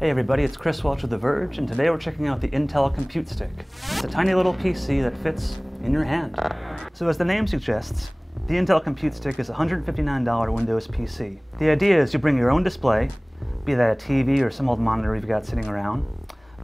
Hey everybody, it's Chris Welch of The Verge, and today we're checking out the Intel Compute Stick. It's a tiny little PC that fits in your hand. So as the name suggests, the Intel Compute Stick is a $159 Windows PC. The idea is you bring your own display, be that a TV or some old monitor you've got sitting around,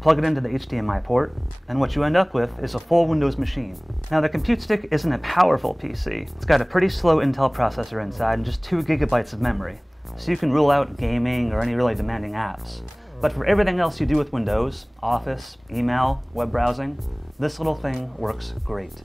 plug it into the HDMI port, and what you end up with is a full Windows machine. Now the Compute Stick isn't a powerful PC. It's got a pretty slow Intel processor inside and just 2 gigabytes of memory, so you can rule out gaming or any really demanding apps. But for everything else you do with Windows, Office, email, web browsing, this little thing works great.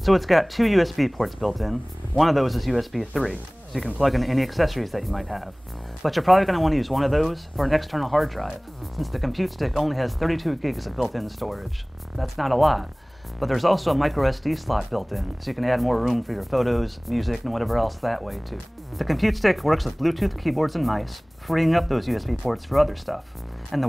So it's got two USB ports built in. One of those is USB 3, so you can plug in any accessories that you might have. But you're probably going to want to use one of those for an external hard drive, since the Compute Stick only has 32 gigs of built-in storage. That's not a lot, but there's also a micro SD slot built in, so you can add more room for your photos, music, and whatever else that way too. The Compute Stick works with Bluetooth keyboards and mice, freeing up those USB ports for other stuff. And the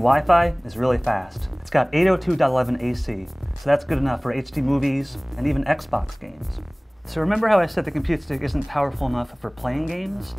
Wi-Fi is really fast. It's got 802.11 AC, so that's good enough for HD movies and even Xbox games. So remember how I said the Compute Stick isn't powerful enough for playing games?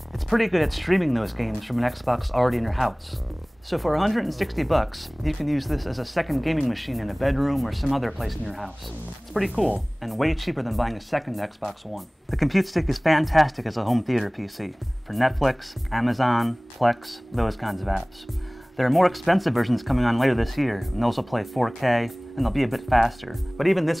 It's pretty good at streaming those games from an Xbox already in your house. So for 160 bucks, you can use this as a second gaming machine in a bedroom or some other place in your house. It's pretty cool, and way cheaper than buying a second Xbox One. The Compute Stick is fantastic as a home theater PC, for Netflix, Amazon, Plex, those kinds of apps. There are more expensive versions coming on later this year, and those will play 4K, and they'll be a bit faster. But even this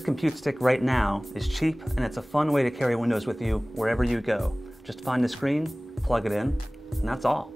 Compute Stick right now is cheap, and it's a fun way to carry Windows with you wherever you go. Just find the screen, plug it in, and that's all.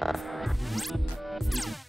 Thank you.